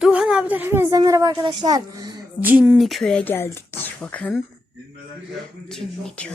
Duhan abiden hepinize merhaba arkadaşlar. Cinli köye geldik. Bakın. Cinli köy.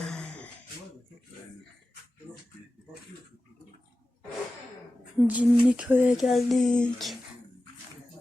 Cinli köye geldik.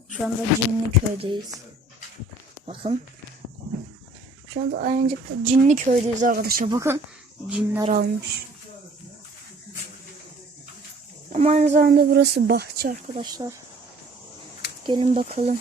Şu anda Cinli köydeyiz. Bakın. Şu anda Ayıncık'ta Cinli köydeyiz arkadaşlar. Bakın. Cinler almış. Ama aynı zamanda burası bahçe arkadaşlar. Gelin bakalım.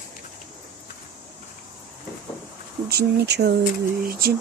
Cinli köy, cinli.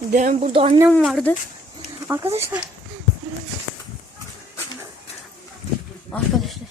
Demin burada annem vardı. Arkadaşlar. Arkadaşlar.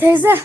Teyze,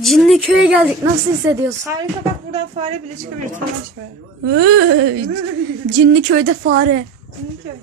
cinli köye geldik. Nasıl hissediyorsun? Harika bak buradan fare bile çıkabilir. Ver. Hey, cinli köyde fare. Çünkü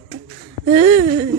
Hey.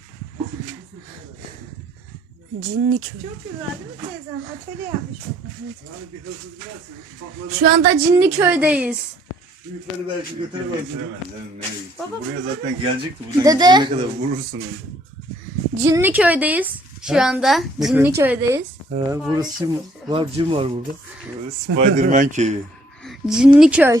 Cinli köy. çok güzel değil mi teyzem? Atölye yapmış bak. Şu anda Cinli köydeyiz. Büyükleri belki götüremez. Getiremez. Yani ne- Buraya zaten gelecekti. Buradan Dede. gidene kadar vurursun onu. Cinli köydeyiz şu anda. Cinli köydeyiz. He, burası var, cim var burada. Böyle Spiderman köyü. Cinli köy.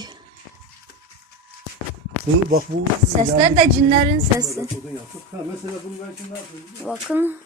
Bu, bak bu Sesler de cinlerin sesi. odun yaptık. Ha, mesela bunu ben şimdi ne yapayım? Bakın.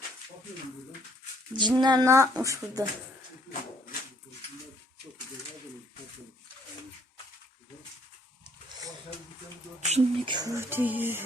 Cinler ne yapmış burada? Cinli köydeyiz.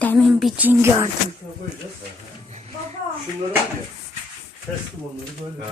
Demin bir cin gördüm. Şunları var ya. Kestim onları böyle.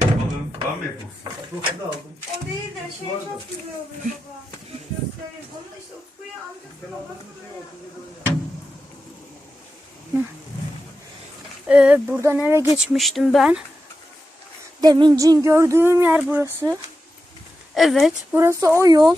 Yapalım. Var mı yapalım? Dokunu aldım. O değil de şey çok güzel oluyor baba. Göstereyim. Onu da işte Utku'ya amcası babası Ee, buradan eve geçmiştim ben. Demin cin gördüğüm yer burası. Evet, burası o yol.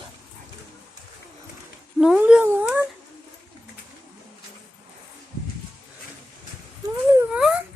Ne oluyor lan? Ne oluyor lan?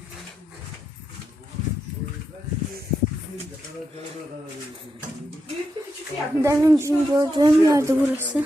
Demin cin gördüğüm yerde burası.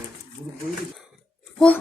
Oh.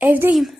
Evdeyim.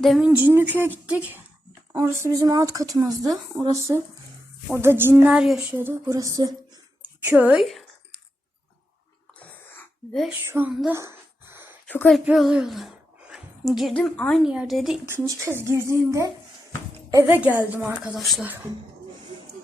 Demin Cinliköy'e gittik. Orası bizim alt katımızdı. Orası. Orada cinler yaşıyordu. Burası köy. Ve şu anda çok garip bir olay oldu. Girdim aynı yerdeydi. İkinci kez girdiğimde eve geldim arkadaşlar.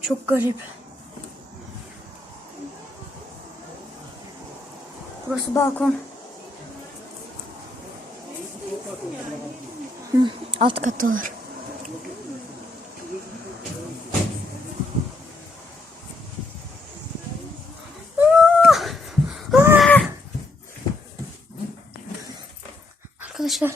Çok garip. Burası balkon. Hı, alt kattalar. Ah! Ah! Arkadaşlar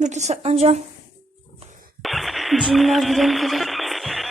burada saklanacağım. Cinler gidene kadar.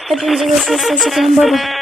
Hepinize görüşürüz. Hoşçakalın. Bay bay.